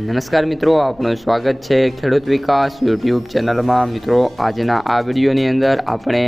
નમસ્કાર મિત્રો, આપનું સ્વાગત છે ખેડૂત વિકાસ યુટ્યુબ ચેનલમાં. મિત્રો, આજના આ વિડીયોની અંદર આપણે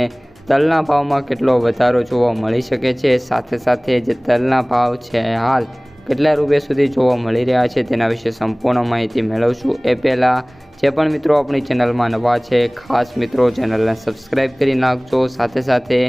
તલના ભાવમાં કેટલો વધારો જોવા મળી શકે છે, સાથે સાથે જે તલના ભાવ છે, હાલ કેટલા રૂપિયા સુધી જોવા મળી રહ્યા છે, તેના વિશે સંપૂર્ણ માહિતી મેળવશું. એ પહેલાં, જે પણ મિત્રો આપણી ચેનલમાં નવા છે, ખાસ મિત્રો ચેનલને સબસ્ક્રાઈબ કરી નાખજો. સાથે સાથે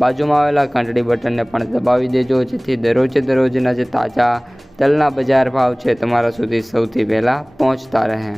બાજુમાં આવેલા ઘંટડી બટનને પણ દબાવી દેજો, જેથી દરરોજે દરરોજના જે તાજા તલના બજાર ભાવ છે તમારા સુધી સૌથી પહેલાં પહોંચતા રહે.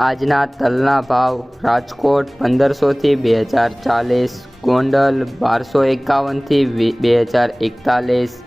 આજના તલના ભાવ રાજકોટ પંદરસોથી બે હજાર ચાલીસ, ગોંડલ બારસો એકાવનથી બે હજાર એકતાલીસ,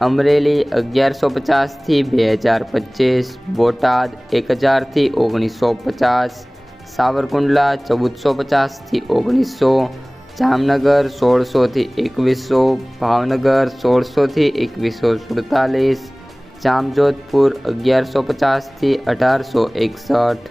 અમરેલી અગિયારસો પચાસથી બે હજાર પચીસ, બોટાદ એક હજારથી ઓગણીસો પચાસ, સાવરકુંડલા ચૌદસો પચાસથી ઓગણીસો, જામનગર સોળસોથી એકવીસો, ભાવનગર સોળસોથી એકવીસો સુડતાલીસ જામજોધપુર અગિયારસો પચાસથી અઢારસો એકસઠ.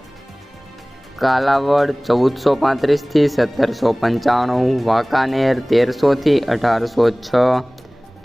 કાલાવડ ચૌદસો પાંત્રીસથી સત્તરસો પંચાણું. વાંકાનેર તેરસોથી અઢારસો છ.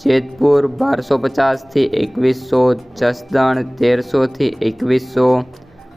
જેતપુર બારસો પચાસથી એકવીસો. જસદણ તેરસોથી એકવીસો.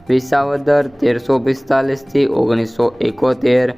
વિસાવદર તેરસો પિસ્તાલીસથી ઓગણીસો એકોતેર.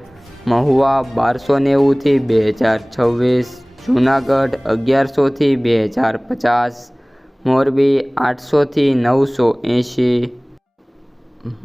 મહુવા બારસો નેવુંથી બે હજાર છવ્વીસ. જૂનાગઢ અગિયારસોથી બે હજાર પચાસ. મોરબી આઠસોથી નવસો એંશી.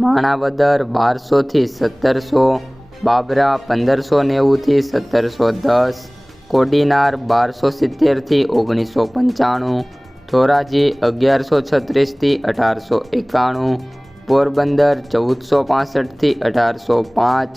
માણાવદર બારસોથી સત્તરસો. બાબરા પંદરસો નેવુંથી સત્તરસો દસ. કોડીનાર બારસો સિત્તેરથી ઓગણીસો પંચાણું. ધોરાજી અગિયારસો છત્રીસથી અઢારસો એકાણું. પોરબંદર ચૌદસો પાસઠથી અઢારસો પાંચ.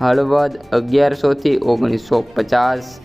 હળવદ અગિયારસોથી ઓગણીસો પચાસ.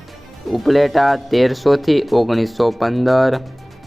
ઉપલેટા તેરસોથી ઓગણીસો પંદર.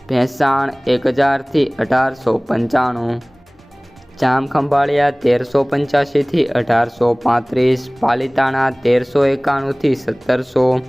ભેંસાણ એક હજારથી અઢારસો પંચાણું. જામખંભાળિયા તેરસો પંચ્યાસીથી અઢારસો પાંત્રીસ. પાલિતાણા તેરસો એકાણુંથી સત્તરસો.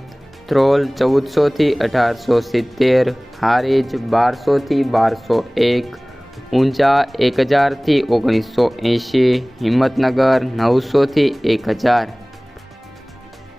ધ્રોલ ચૌદસોથી અઢારસો સિત્તેર. હારીજ બારસોથી બારસો એક. ઊંઝા એક હજારથી ઓગણીસો એંશી. હિંમતનગર નવસોથી એક હજાર.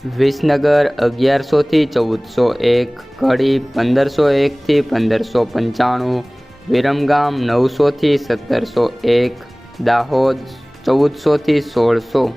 વિસનગર અગિયારસોથી ચૌદસો એક, કડી પંદરસો એકથી પંદરસો પંચાણું, વિરમગામ નવસોથી સત્તરસો એક, દાહોદ ચૌદસોથી સોળસો.